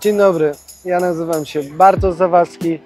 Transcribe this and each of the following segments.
Dzień dobry, ja nazywam się Bartosz Zawadzki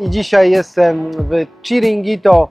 i dzisiaj jestem w Chiringito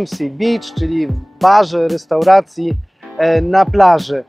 MC Beach, czyli w barze, restauracji e, na plaży.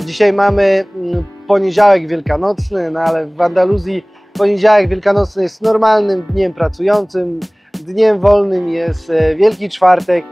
Dzisiaj mamy mm, poniedziałek wielkanocny, no ale w Andaluzji poniedziałek wielkanocny jest normalnym dniem pracującym, dniem wolnym jest e, Wielki Czwartek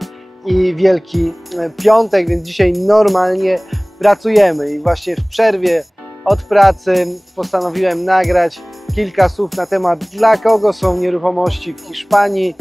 i Wielki e, Piątek, więc dzisiaj normalnie pracujemy i właśnie w przerwie od pracy postanowiłem nagrać kilka słów na temat dla kogo są nieruchomości w Hiszpanii,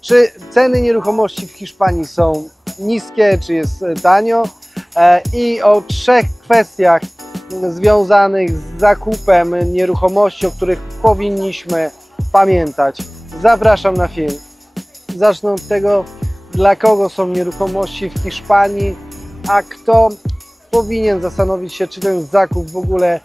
czy ceny nieruchomości w Hiszpanii są niskie, czy jest e, tanio e, i o trzech kwestiach związanych z zakupem nieruchomości, o których powinniśmy pamiętać. Zapraszam na film. Zacznę od tego, dla kogo są nieruchomości w Hiszpanii, a kto powinien zastanowić się, czy ten zakup w ogóle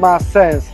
ma sens.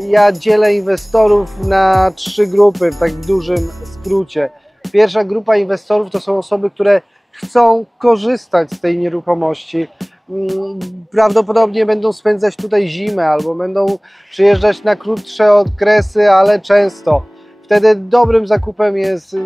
Ja dzielę inwestorów na trzy grupy w tak dużym skrócie. Pierwsza grupa inwestorów to są osoby, które chcą korzystać z tej nieruchomości. Mm, Prawdopodobnie będą spędzać tutaj zimę albo będą przyjeżdżać na krótsze okresy, ale często. Wtedy dobrym zakupem jest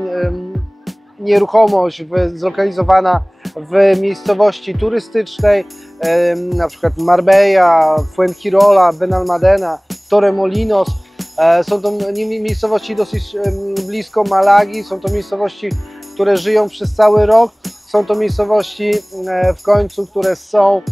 nieruchomość zlokalizowana w miejscowości turystycznej, na przykład Marbella, Fuengirola, Benalmadena, Torremolinos. E, Są to mi- miejscowości dosyć blisko Malagi, są to miejscowości, które żyją przez cały rok. Są to miejscowości e, w końcu, które są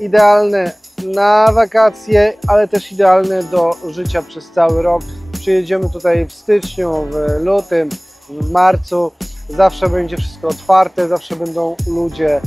idealne na wakacje, ale też idealne do życia przez cały rok. Przyjedziemy tutaj w styczniu, w lutym, w marcu. Zawsze będzie wszystko otwarte, zawsze będą ludzie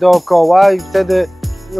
dookoła i wtedy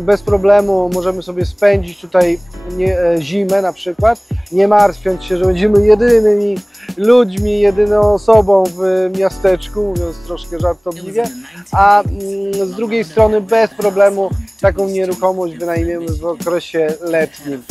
bez problemu możemy sobie spędzić tutaj nie, e, zimę na przykład, nie martwiąc się, że będziemy jedynymi ludźmi, jedyną osobą w miasteczku, mówiąc troszkę żartobliwie, a mm, z drugiej strony bez problemu taką nieruchomość wynajmiemy w okresie letnim.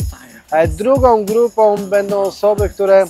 E, Drugą grupą będą osoby, które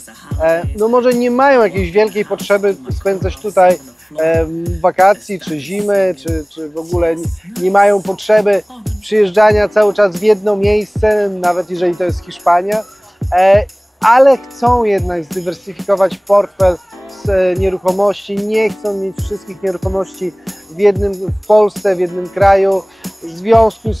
no może nie mają jakiejś wielkiej potrzeby spędzać tutaj e, wakacji, czy zimy, czy, czy w ogóle nie- mają potrzeby przyjeżdżania cały czas w jedno miejsce, nawet jeżeli to jest Hiszpania, e, ale chcą jednak zdywersyfikować portfel z e, nieruchomości, nie chcą mieć wszystkich nieruchomości w jednym, w Polsce, w jednym kraju, w związku z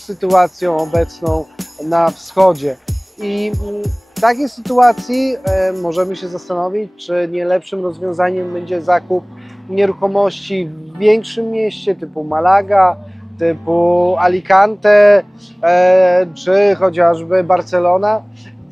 sytuacją obecną na wschodzie. I mm, w takiej sytuacji e, możemy się zastanowić, czy nie lepszym rozwiązaniem będzie zakup nieruchomości w większym mieście typu Malaga, typu Alicante, e, czy chociażby Barcelona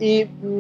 i mm,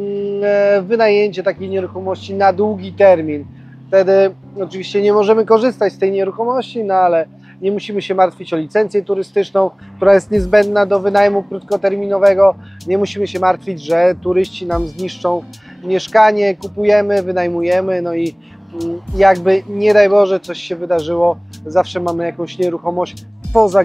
e, wynajęcie takiej nieruchomości na długi termin. Wtedy oczywiście nie możemy korzystać z tej nieruchomości, no ale nie musimy się martwić o licencję turystyczną, która jest niezbędna do wynajmu krótkoterminowego. Nie musimy się martwić, że turyści nam zniszczą mieszkanie, kupujemy, wynajmujemy, no i mm, jakby nie daj Boże coś się wydarzyło, zawsze mamy jakąś nieruchomość poza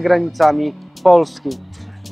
granicami Polski.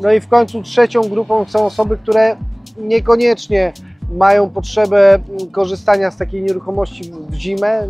No i w końcu trzecią grupą są osoby, które niekoniecznie mają potrzebę mm, korzystania z takiej nieruchomości w zimę,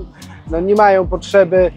no nie mają potrzeby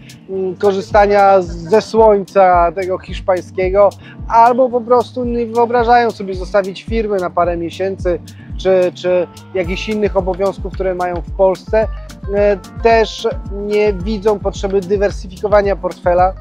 korzystania ze słońca tego hiszpańskiego, albo po prostu nie wyobrażają sobie zostawić firmy na parę miesięcy, czy, czy jakichś innych obowiązków, które mają w Polsce. E, Też nie widzą potrzeby dywersyfikowania portfela.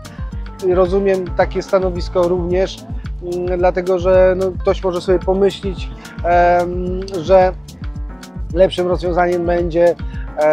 Rozumiem takie stanowisko również, mm, dlatego że no, ktoś może sobie pomyśleć, że lepszym rozwiązaniem będzie,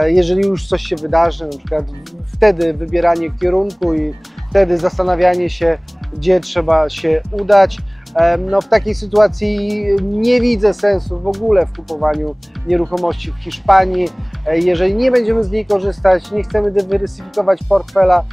jeżeli już coś się wydarzy, na przykład wtedy wybieranie kierunku i wtedy zastanawianie się, gdzie trzeba się udać. Em, No, w takiej sytuacji nie widzę sensu w ogóle w kupowaniu nieruchomości w Hiszpanii. E, Jeżeli nie będziemy z niej korzystać, nie chcemy dywersyfikować portfela,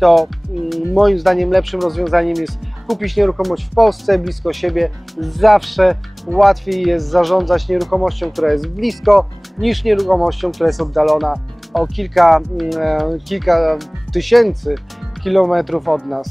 to mm, moim zdaniem lepszym rozwiązaniem jest kupić nieruchomość w Polsce, blisko siebie. Zawsze łatwiej jest zarządzać nieruchomością, która jest blisko, niż nieruchomością, która jest oddalona o kilka, mm, e, kilka tysięcy kilometrów od nas.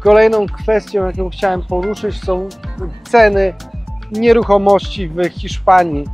Kolejną kwestią, jaką chciałem poruszyć, są ceny nieruchomości w Hiszpanii.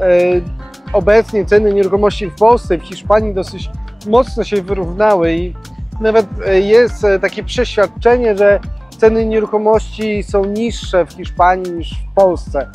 E, Obecnie ceny nieruchomości w Polsce i w Hiszpanii dosyć mocno się wyrównały i nawet e, jest takie przeświadczenie, że ceny nieruchomości są niższe w Hiszpanii niż w Polsce.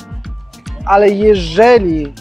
ale jeżeli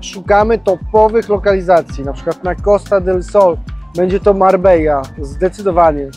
szukamy topowych lokalizacji, na przykład na Costa del Sol, będzie to Marbella, zdecydowanie.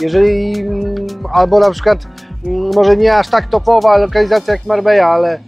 Jeżeli, mm, albo na przykład, mm, może nie aż tak topowa lokalizacja jak Marbella, ale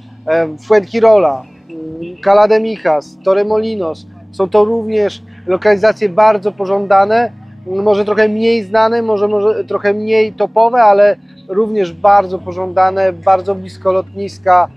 Fuengirola, mm, Cala de Mijas, Torremolinos, są to również lokalizacje bardzo pożądane, może trochę mniej znane, może, może trochę mniej topowe, ale również bardzo pożądane, bardzo blisko lotniska.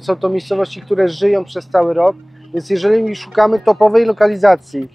Są to miejscowości, które żyją przez cały rok. Więc jeżeli szukamy topowej lokalizacji,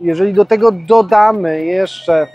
jeżeli do tego dodamy jeszcze,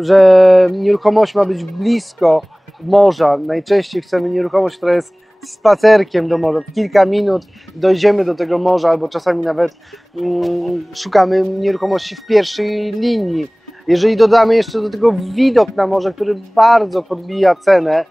że nieruchomość ma być blisko morza, najczęściej chcemy nieruchomość, która jest spacerkiem do morza, w kilka minut dojdziemy do tego morza, albo czasami nawet mm, szukamy nieruchomości w pierwszej linii. Jeżeli dodamy jeszcze do tego widok na morze, który bardzo podbija cenę,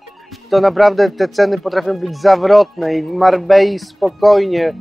to naprawdę te ceny potrafią być zawrotne i w Marbei spokojnie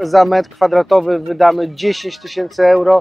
za metr kwadratowy wydamy 10 tysięcy euro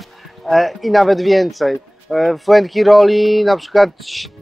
e, i nawet więcej. E, W Fuenchiroli na przykład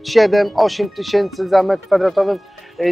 7-8 tysięcy za metr kwadratowy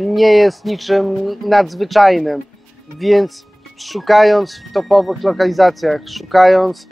nie jest niczym nadzwyczajnym, więc szukając w topowych lokalizacjach, szukając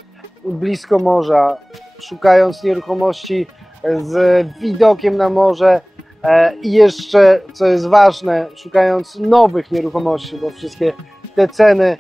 blisko morza, szukając nieruchomości z widokiem na morze e, i jeszcze, co jest ważne, szukając nowych nieruchomości, bo wszystkie te ceny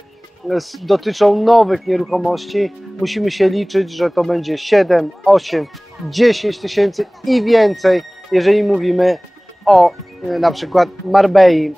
dotyczą nowych nieruchomości, musimy się liczyć, że to będzie 7, 8, 10 tysięcy i więcej, jeżeli mówimy o e, na przykład Marbei.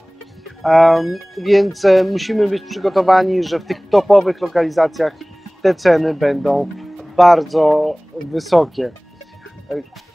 Więc e, musimy być przygotowani, że w tych topowych lokalizacjach te ceny będą bardzo wysokie. E,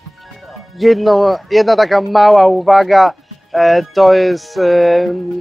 Jedno, jedna taka mała uwaga e, to jest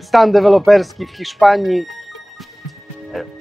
stan deweloperski w Hiszpanii.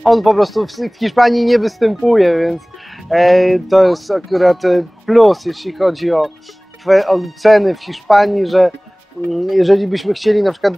On po prostu w Hiszpanii nie występuje, więc to jest akurat plus, jeśli chodzi o ceny w Hiszpanii, że mm, jeżeli byśmy chcieli na przykład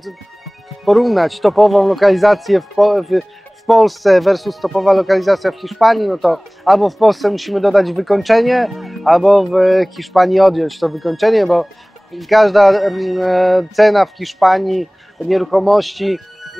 porównać topową lokalizację w, po, w, w Polsce versus topowa lokalizacja w Hiszpanii, no to albo w Polsce musimy dodać wykończenie, albo w Hiszpanii odjąć to wykończenie, bo każda mm, e, cena w Hiszpanii nieruchomości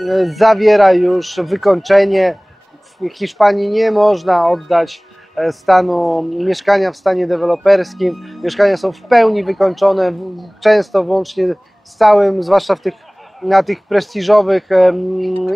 e, zawiera już wykończenie. W Hiszpanii nie można oddać stanu mieszkania w stanie deweloperskim. Mieszkania są w pełni wykończone, często włącznie z całym, zwłaszcza w tych, na tych prestiżowych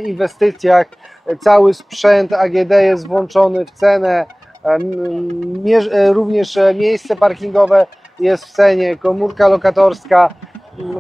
inwestycjach, e, cały sprzęt AGD jest włączony w cenę. E, Również e, miejsce parkingowe jest w cenie, komórka lokatorska,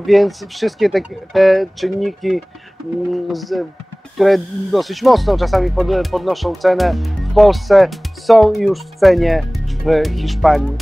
więc wszystkie te, te czynniki, m, z, które dosyć mocno czasami pod, podnoszą cenę w Polsce, są już w cenie w Hiszpanii.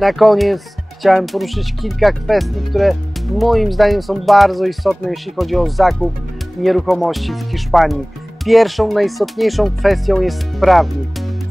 Na koniec chciałem poruszyć kilka kwestii, które moim zdaniem są bardzo istotne, jeśli chodzi o zakup nieruchomości w Hiszpanii. Pierwszą, najistotniejszą kwestią jest prawnik.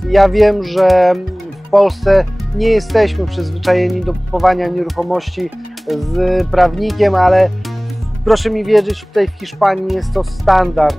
Ja wiem, że w Polsce nie jesteśmy przyzwyczajeni do kupowania nieruchomości z prawnikiem, ale proszę mi wierzyć, tutaj w Hiszpanii jest to standard.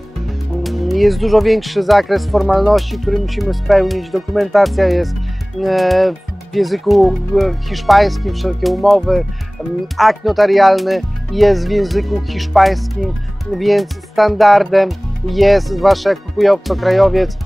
Jest dużo większy zakres formalności, który musimy spełnić. Dokumentacja jest e, w języku e, hiszpańskim, wszelkie umowy, akt notarialny jest w języku hiszpańskim, więc standardem jest, zwłaszcza jak kupuje obcokrajowiec,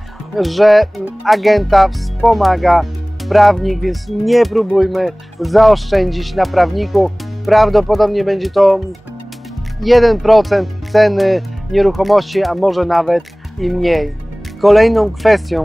że agenta wspomaga prawnik, więc nie próbujmy zaoszczędzić na prawniku. Prawdopodobnie będzie to 1% ceny nieruchomości, a może nawet i mniej. Kolejną kwestią,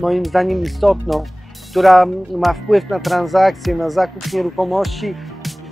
moim zdaniem istotną, która ma wpływ na transakcje, na zakup nieruchomości,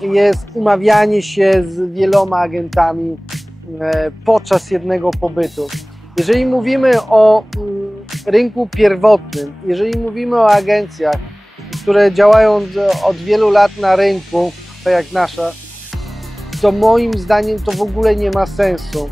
jest umawianie się z wieloma agentami e, podczas jednego pobytu. Jeżeli mówimy o mm, rynku pierwotnym, jeżeli mówimy o agencjach, które działają od- od wielu lat na rynku, tak jak nasza, to moim zdaniem to w ogóle nie ma sensu.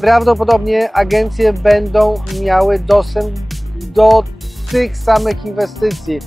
Prawdopodobnie agencje będą miały dostęp do tych samych inwestycji.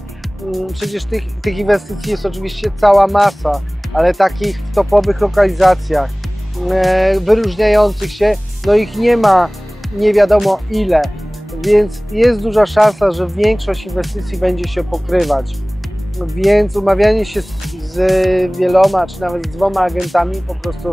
Mm, Przecież tych, tych inwestycji jest oczywiście cała masa, ale takich w topowych lokalizacjach, e, wyróżniających się, no ich nie ma nie wiadomo ile, więc jest duża szansa, że większość inwestycji będzie się pokrywać. Więc umawianie się z, z wieloma, czy nawet z dwoma agentami po prostu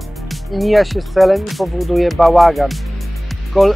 mija się z celem i powoduje bałagan. Kol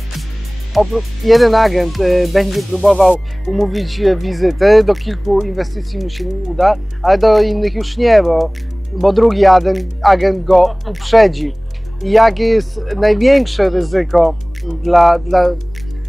jeden agent e, będzie próbował umówić e, wizytę, do kilku inwestycji mu się uda, ale do innych już nie, bo, bo drugi agent, agent go uprzedzi. I jakie jest największe ryzyko dla, dla,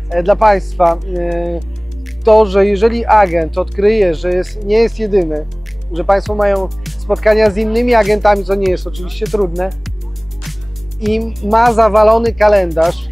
e, dla państwa? To, że jeżeli agent odkryje, że jest, nie jest jedyny, że państwo mają spotkania z innymi agentami, co nie jest oczywiście trudne, i ma zawalony kalendarz,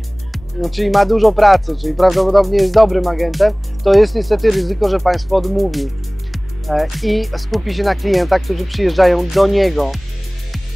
no, czyli ma dużo pracy, czyli prawdopodobnie jest dobrym agentem, to jest niestety ryzyko, że państwo odmówi e, i skupi się na klientach, którzy przyjeżdżają do niego.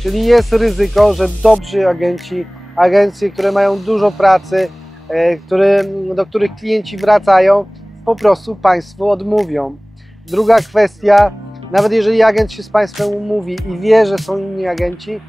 Czyli jest ryzyko, że dobrzy agenci, agencje, które mają dużo pracy, e, do których klienci wracają, po prostu państwu odmówią. Druga kwestia, nawet jeżeli agent się z państwem umówi i wie, że są inni agenci,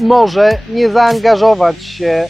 może nie zaangażować się e,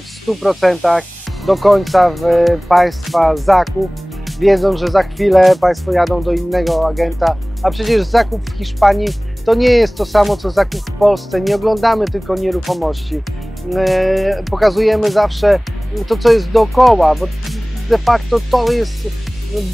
w 100% do końca w Państwa zakup, wiedząc, że za chwilę Państwo jadą do innego agenta, a przecież zakup w Hiszpanii to nie jest to samo co zakup w Polsce. Nie oglądamy tylko nieruchomości. E, Pokazujemy zawsze to, co jest dookoła, bo de facto to jest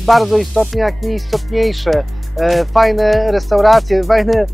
bardzo istotne, jak nie istotniejsze. E, Fajne restauracje, fajne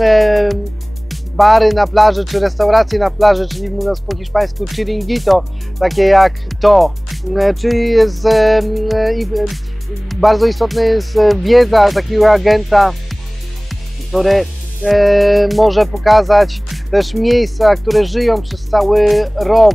e, bary na plaży, czy restauracje na plaży, czyli mówiąc po hiszpańsku chiringuito, takie jak to. E, Czyli jest bardzo istotna jest wiedza takiego agenta, który może pokazać też miejsca, które żyją przez cały rok.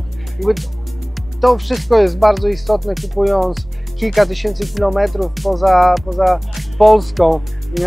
To wszystko jest bardzo istotne, kupując kilka tysięcy kilometrów poza, poza Polską,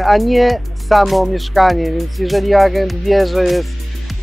a nie samo mieszkanie. Więc jeżeli agent wie, że jest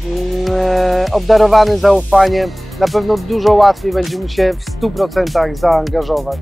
mm, e, obdarowany zaufaniem, na pewno dużo łatwiej będzie mu się w 100% zaangażować.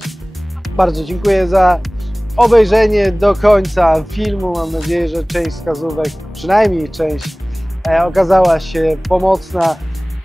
Bardzo dziękuję za obejrzenie do końca filmu. Mam nadzieję, że część wskazówek, przynajmniej część, e, okazała się pomocna.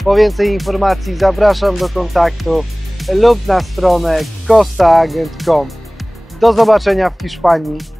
Po więcej informacji zapraszam do kontaktu lub na stronę costaagent.com. Do zobaczenia w Hiszpanii.